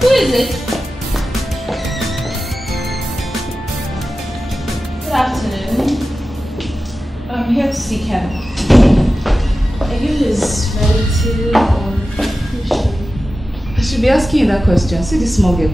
Who is it? Good afternoon. I'm here to see Ken. Are you his relative or I should be asking you that question. See this small girl.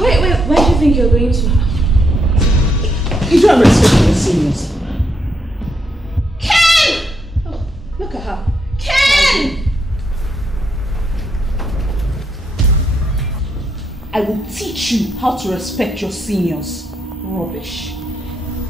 wait, wait, where do you think you're going to? You don't respect your seniors. I will teach you how to respect your seniors. Rubbish.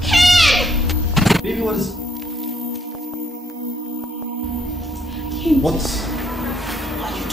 Ken! Baby, what is... Ken. What are you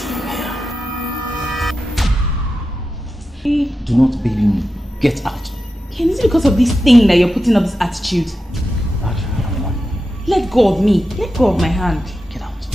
doing here? Do not baby me. Get out. Ken, is it because of this thing that you're putting up this attitude? Let go of me. Let go of my hand. Get out.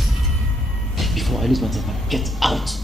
Before I lose my temper, get out.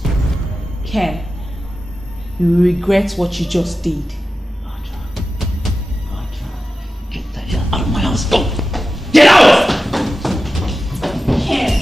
Ken, you will regret what you just did. Audra. Audra. Get the hell out of my house. Go. Get out! Ken.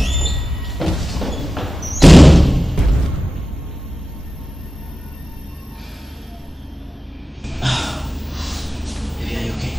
Baby, are you okay?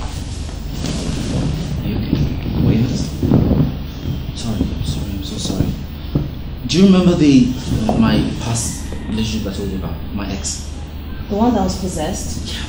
Are you okay? Wait, Sorry, I'm sorry, I'm so sorry. Do you remember the uh, my past relationship I told you about? My ex? The one that was possessed? Yeah,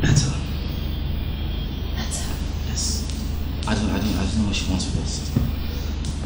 that's her. That's her. Yes. I don't I don't I don't know what she wants with us.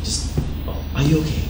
Just oh, are you okay?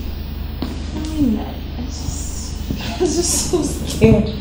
Fine. I I just, I was just so scared.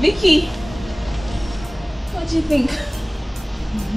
Vicky! What do you think?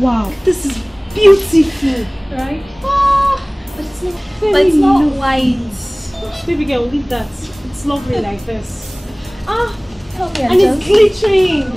Wow, this is beautiful. Right? Oh, but it's not, Very but it's not white. Baby girl, leave that. It's lovely like this. Ah, help me And it's glittering.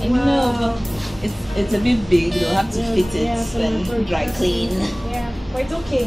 I know, but it's, it's a bit big. You'll have to Yeah, fit it yeah, so and dry clean. Yeah, but it's okay.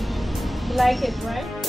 You like it, right?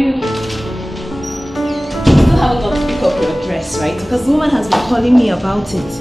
You? Still haven't got to pick up your dress, right? Because the woman has been calling me about it.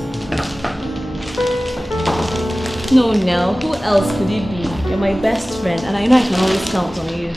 No, Nell, who else could it be? You're my best friend, and I know I can always count on you.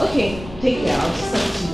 Okay, take care. I'll just talk to you.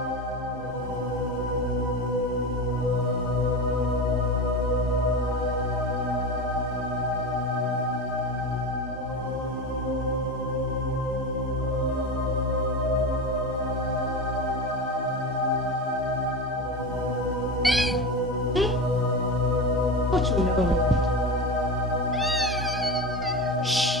Shh.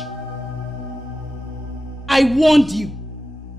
I warned you.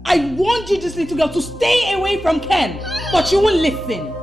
I warned you, this little girl, to stay away from Ken, but you won't listen.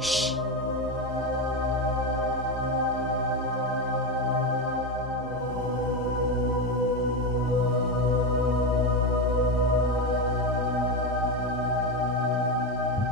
Shh.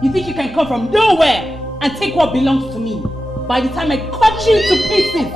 You think you can come from nowhere and take what belongs to me? By the time I cut you to pieces,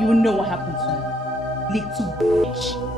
you will know what happened to you. Little bitch.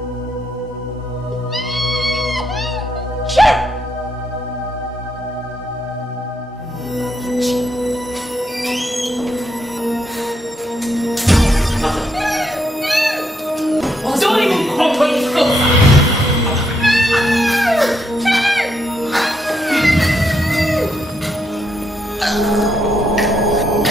Don't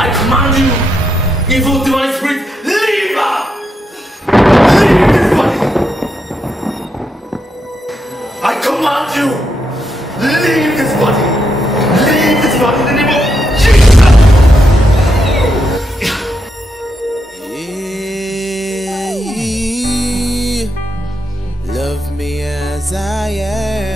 I command you, evil divine spirit,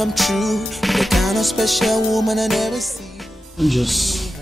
come true. The kind of special woman I never see. I'm just.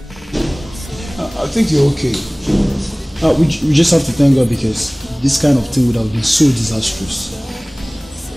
I, I think you're okay. Uh, we, we just have to thank God because this kind of thing would have been so disastrous.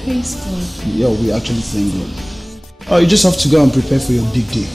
Praise God. Yeah, we actually thank God. Uh, you just have to go and prepare for your big day.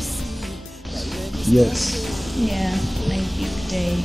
Yes. Yeah, my big day.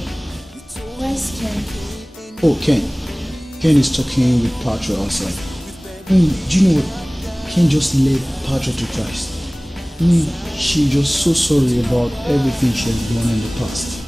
Where's Ken? Oh, Ken. Ken is talking with Patra outside. Mm, do you know what? Ken just led Patra to Christ. Mm, she just so sorry about everything she has done in the past.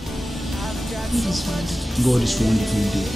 God is wonderful. God is wonderful indeed.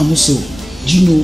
And also, do you know,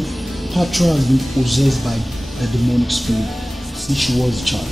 Patra has been possessed by a demonic spirit since she was a child.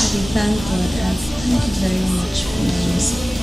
I thank God and thank you very much for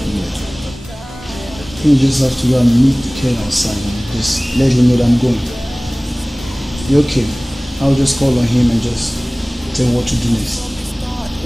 your. You just have to go and meet Ken outside and just let him know that I'm going. You okay? I'll just call on him and just tell him what to do next.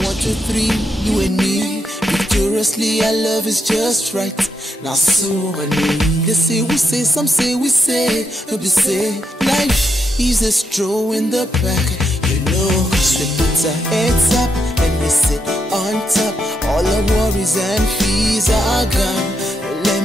One, two, three, you and me. Victoriously, our love is just right. Now, so honey, they say we say, some say we say, no be say. Life is a stroll in the back, you know. They put our heads up and we sit on top. All our worries and fears are gone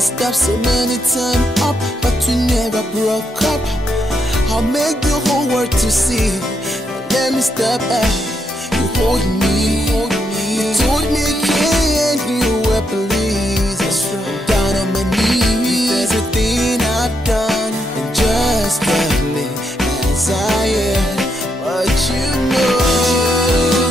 stop so many times up, but we never broke up. I'll make the whole world to see. Let me stop. Uh, you hold me. hold You told me Can't you were please. I'm down on my knees. There's Everything I've done, and just love me as I am.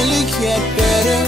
really get better.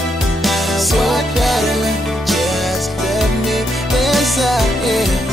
So better, just let me inside.